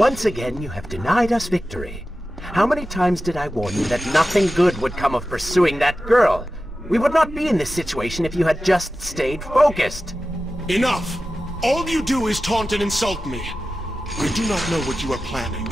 Once again, you have denied us victory. How many times did I warn you that nothing good would come of pursuing that girl? We would not be in this situation if you had just stayed focused. Enough! All you do is taunt and insult me. I do not know what you are planning,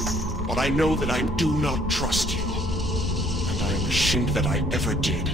but I know that I do not trust you. And I am ashamed that I ever did.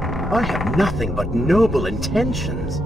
I have nothing but noble intentions.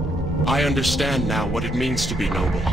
I understand now what it means to be noble,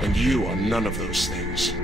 and you are none of those things.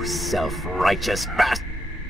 You self-righteous bastard.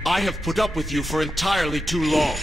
I have put up with you for entirely too long.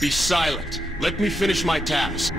Be silent. Let me finish my task.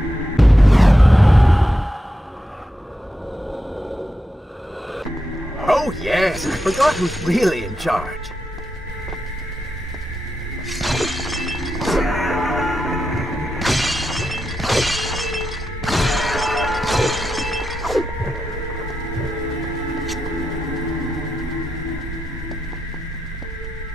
Oh yes, I forgot who's really in charge.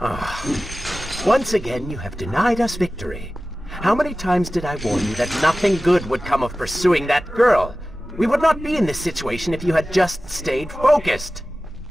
Ah. Once again, you have denied us victory. How many times did I warn you that nothing good would come of pursuing that girl? We would not be in this situation if you had just stayed focused.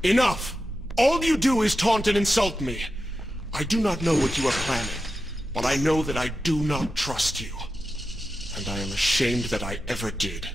Enough! All you do is taunt and insult me. I do not know what you are planning, but I know that I do not trust you. And I am ashamed that I ever did.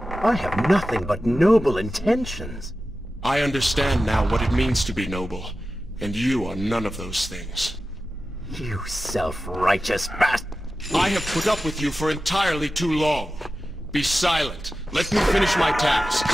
I have nothing but noble intentions. I understand now what it means to be noble, and you are none of those things. You self-righteous bastard. I have put up with you for entirely too long. Be silent. Let me finish my task.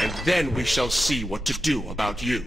And then we shall see what to do about you.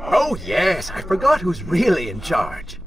Oh yes, I forgot who's really in charge.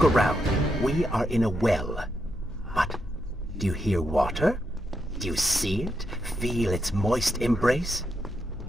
Look around. We are in a well. But do you hear water? Do you see it? Feel its moist embrace?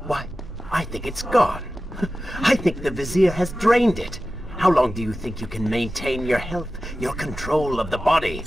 Why, I think it's gone. I think the Vizier has drained it. How long do you think you can maintain your health, your control of the body?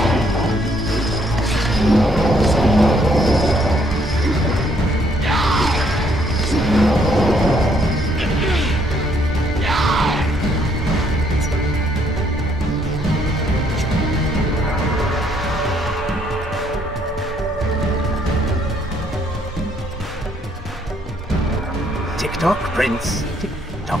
Tock prince. Tick-tock.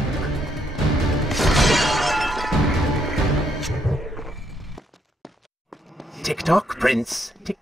Tick-tock, Prince. Tick-tock.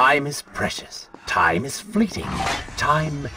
Time is precious. Time is fleeting. Time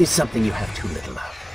is something you have too little of.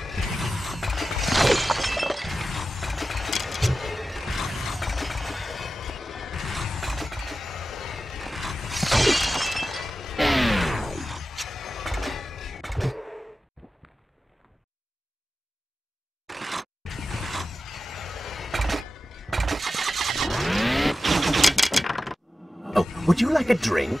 A drink?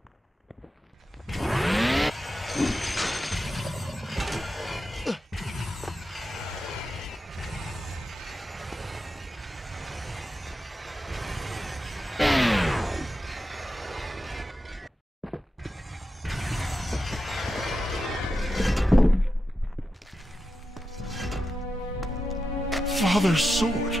Father's sword.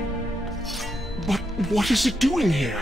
But what is it doing here?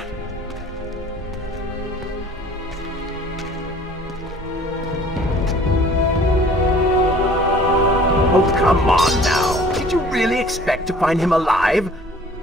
Oh, come on now. Did you really expect to find him alive?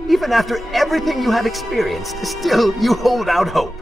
Even after everything you have experienced, still you hold out hope.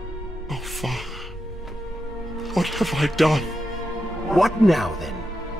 Oh, Father. What have I done? What now, then?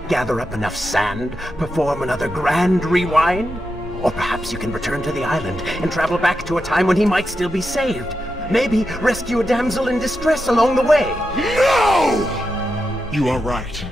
Gather up enough sand, perform another grand rewind? Or perhaps you can return to the island and travel back to a time when he might still be saved. Maybe rescue a damsel in distress along the way. No! You are right.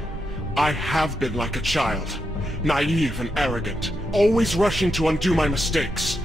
I have been like a child. Naive and arrogant. Always rushing to undo my mistakes.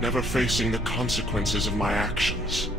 Never facing the consequences of my actions.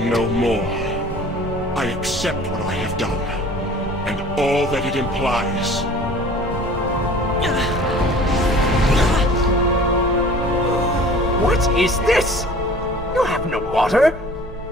No more. I accept what I have done. And all that it implies. What is this? You have no water?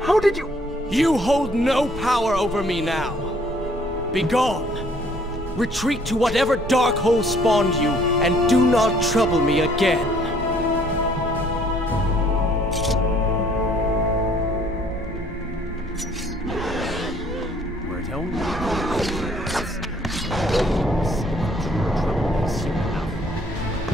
How did you... You hold no power over me now. Begone. Retreat to whatever dark hole spawned you, and do not trouble me again.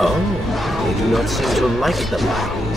Oh, they do not seem to like the light.